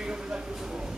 amigo de la Cruz Roja.